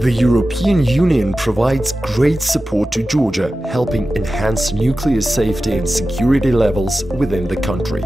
The European Union provides great support to Georgia, helping enhance nuclear safety and security levels within the country.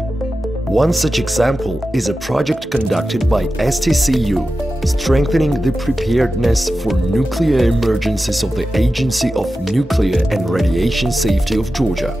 One such example is a project conducted by STCU, strengthening the preparedness for nuclear emergencies of the Agency of Nuclear and Radiation Safety of Georgia.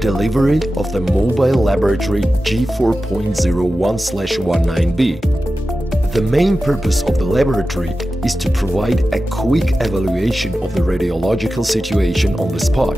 Delivery of the mobile laboratory G4.01-19B. The main purpose of the laboratory is to provide a quick evaluation of the radiological situation on the spot.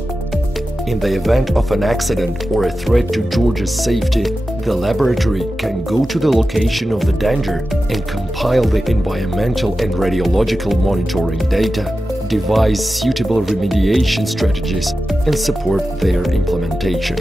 In the event of an accident or a threat to Georgia's safety, the laboratory can go to the location of the danger and compile the environmental and radiological monitoring data, devise suitable remediation strategies, and support their implementation.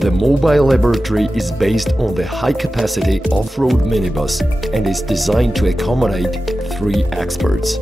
The mobile laboratory is based on the high-capacity off-road minibus and is designed to accommodate three experts.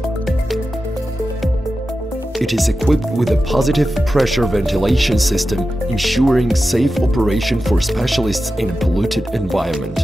It is equipped with a positive pressure ventilation system, ensuring safe operation for specialists in a polluted environment.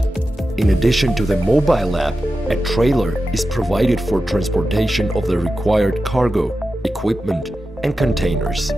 In addition to the mobile lab, a trailer is provided for transportation of the required cargo, equipment, and containers.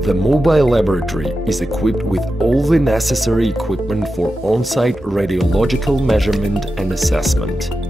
The mobile laboratory is equipped with all the necessary equipment for on-site radiological measurement and assessment.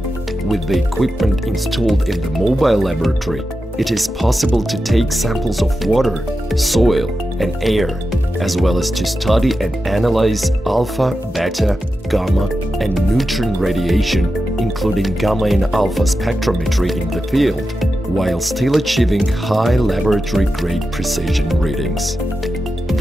With the equipment installed in the mobile laboratory, it is possible to take samples of water, soil, and air, as well as to study and analyze alpha, beta, gamma, and neutron radiation, including gamma and alpha spectrometry in the field, while still achieving high laboratory-grade precision readings.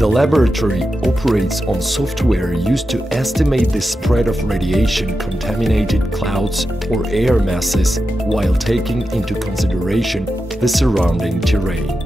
The laboratory operates on software used to estimate the spread of radiation-contaminated clouds or air masses while taking into consideration the surrounding terrain.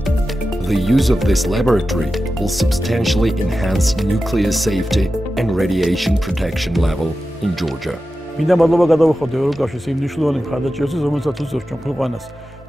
The use of this laboratory will substantially enhance nuclear safety and radiation protection level in Georgia. მინდა მადლობა გადავხადო ევროკავშირის იმ მნიშვნელოვანი მხარდაჭერისთვის, რომელსაც უწევს ჩვენ ქვეყანას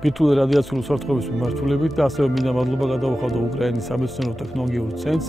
ბირთვული რადიაციული უსაფრთხოების მიმართულებით და ასევე მინდა მადლობა გადავხადო უკრაინის სამეცნიერო ტექნოლოგიურ ცენტრს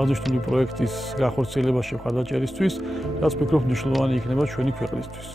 აღნიშნული პროექტის განხორციელებაში მხარდაჭერისთვის, რაც ვფიქრობ მნიშვნელოვანი იქნება ჩვენი ქვეყნისთვის.